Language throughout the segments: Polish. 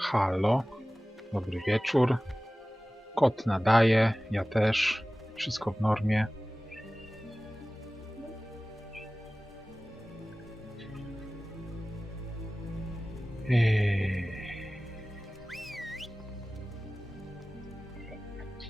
Halo. Dobry wieczór. Kot nadaje, ja też. Wszystko w normie.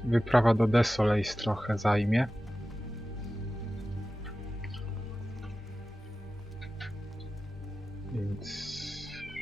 Wyprawa do Desoleis trochę zajmie. Więc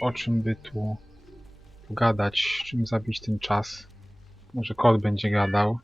o czym by tu pogadać, czym zabić ten czas? Może kot będzie gadał.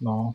No,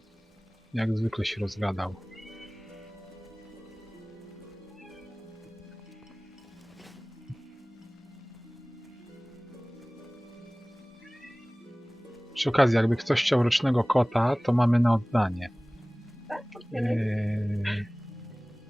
jak zwykle się rozgadał. Przy okazji, jakby ktoś chciał rocznego kota, to mamy na oddanie. Yy,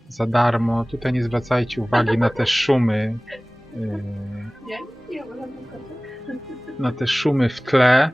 za darmo. Tutaj nie zwracajcie uwagi na te szumy. Mam na te szumy w tle.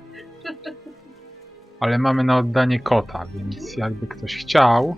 Ale mamy na oddanie kota, więc jakby ktoś chciał,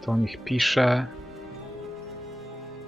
to niech pisze.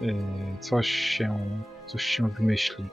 Yy, coś się, coś się wymyśli.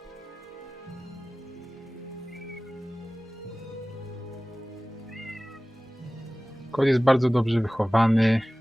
Kot jest bardzo dobrze wychowany.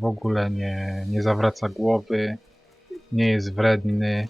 W ogóle nie, nie zawraca głowy. Nie jest wredny.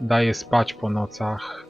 Daje spać po nocach.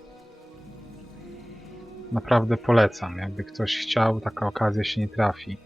Naprawdę polecam. Jakby ktoś chciał, taka okazja się nie trafi.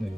Yy,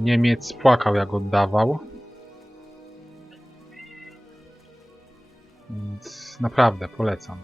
Niemiec płakał jak oddawał. Więc naprawdę polecam.